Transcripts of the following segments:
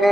You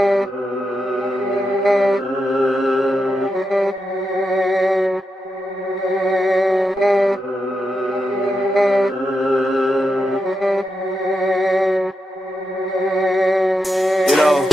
know,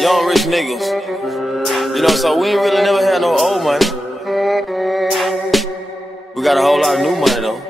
young rich niggas. You know, so we ain't really never had no old money. We got a whole lot of new money though.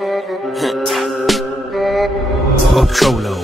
Cholo.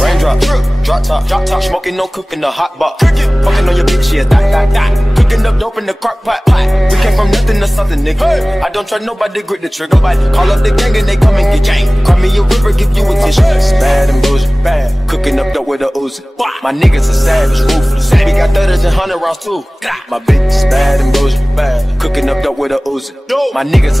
Raindrop, drop top, drop top, smoking, no cooking, the hot box. Fucking on your bitch, yeah, that, that, that. Cooking up dope in the crock pot, pot. We came from nothing to something, nigga. I don't trust nobody, grip the trigger. Nobody call up the gang and they come and get gang. Call me a river, give you a tissue. It's bad and bullshit, bad. Cooking up dope with a Uzi. My niggas are savage, ruthless. We got thudders and hundred rounds too. My bitch is bad and bullshit, bad. Cooking up dope with a Uzi. My niggas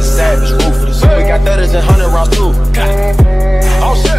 are savage, ruthless. We got thudders and hundred rounds too. Oh shit.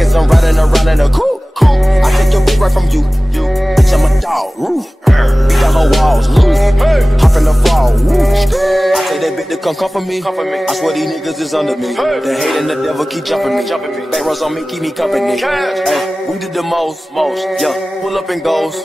Backers I'm riding around in a coupe. I take your bitch right from you. You, bitch, I'm a dog. Roof. Beat down her walls, loose. Hop in the fall. Woo. I take that bitch to come comfort me. I swear these niggas is under me. The hate and the devil keep jumping me. Back rows on me, keep me company. Hey, we did the most, most. Yeah, pull up and goes.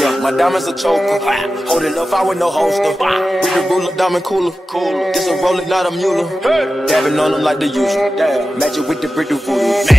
Yeah, my diamonds a choker. Holding up, I with no holster. With the ruler, diamond cooler. Cooler. This a roller, not a mule. Dabbing on them like the usual. Damn. Magic with the brick do voodoo.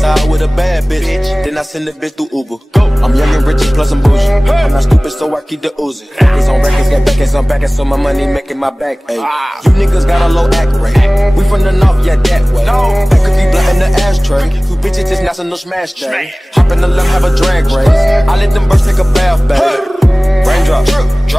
Magic. Courtside with a bad bitch. Then I send the bitch through Uber. I'm young and rich and plus I'm bougie. I'm not stupid, so I keep the Uzi. Records on records, got backers on backers, so my money making my back. Ay. You niggas got a low act rate. We from the north, yeah, that way. That could be blunt in the ashtray. You bitches just national smash day. Hop in the left, have a drag race. I let them birds take a bath, babe.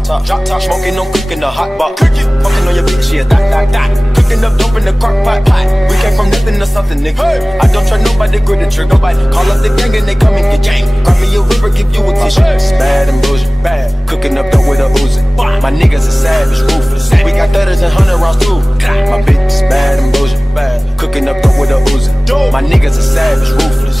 Drop top, drop top, smoking on cooking the hot box. Fucking on your bitch, yeah, that, that, that. Cooking up dope in the crock pot, pot. We came from nothing to something, nigga. I don't trust nobody, grip the trigger. Nobody call up the gang and they come and get gang. Grab me a river, give you a tissue. It's bad and bullshit, bad. Cooking up dope with a Uzi. My niggas are savage, ruthless. We got thudders and hundred rounds too. My bitch is bad and bullshit, bad. Cooking up dope with a Uzi. My niggas are savage, ruthless.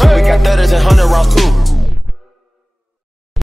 We got thudders and hundred rounds too.